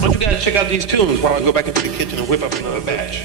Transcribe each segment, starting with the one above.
Why don't you guys check out these tunes while I go back into the kitchen and whip up another batch?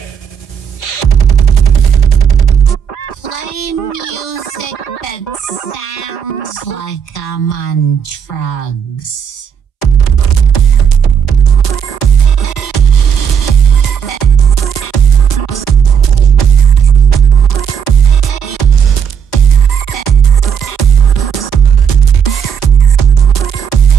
Play music that sounds like I'm on drugs.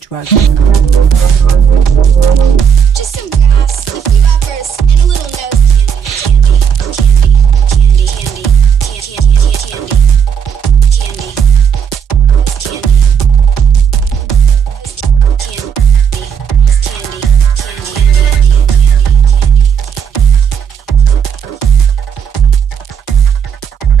drugs.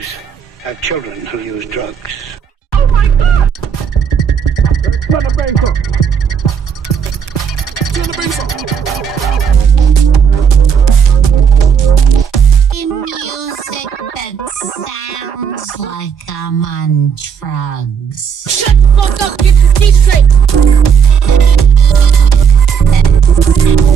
Drugs have children who use drugs.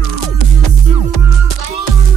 Do it.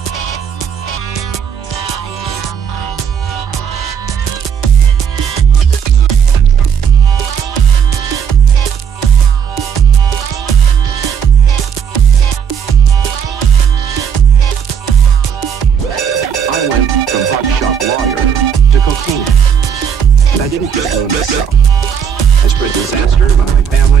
I didn't get it myself. I spread disaster among my family,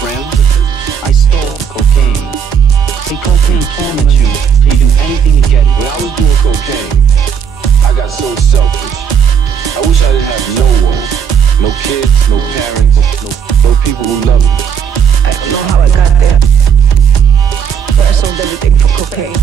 friends. I stole cocaine. See, cocaine torments you, to do anything to get it. When I was doing cocaine, I got so selfish. I wish I didn't have no one. No kids, no parents, no, no people who love me. I don't know how I got there, but I sold everything for cocaine.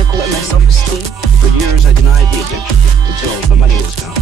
Took away my self-esteem. For years, I denied the addiction until the money was gone.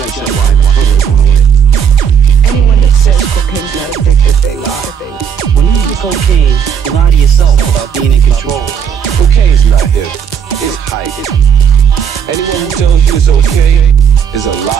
Anyone that says cocaine's not addicted, they lie. They... When you use cocaine, you lie to yourself about being in control. Cocaine's not here; it's hype. Anyone who tells you it's okay is a liar.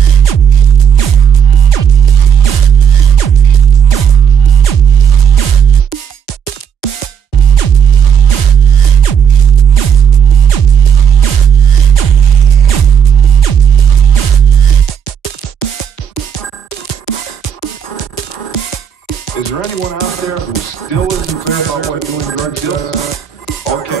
Is there anyone out there who still isn't clear about what doing drugs is? Okay,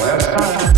last time.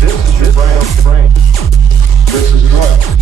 This is your brain. This is drugs.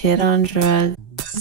Kid on drugs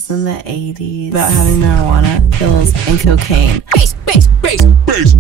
in the 80s about having marijuana, pills, and cocaine. Bass, bass, bass, bass.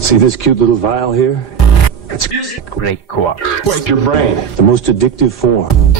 See this cute little vial here? It's great co-op. Break your brain. The most addictive form.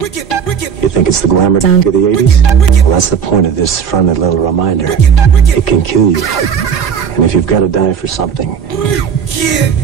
Wicked, wicked, You think it's the glamour of the 80s? Well, that's the point of this friendly little reminder. It can kill you. And if you've got to die for something,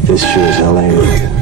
this sure as hell ain't it.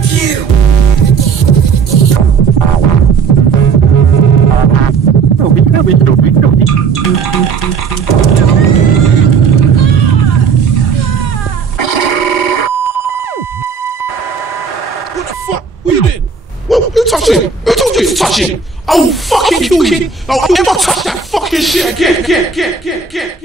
touch it? I will fucking kill you. I'll ever touch that fucking shit again, again, again, again, again.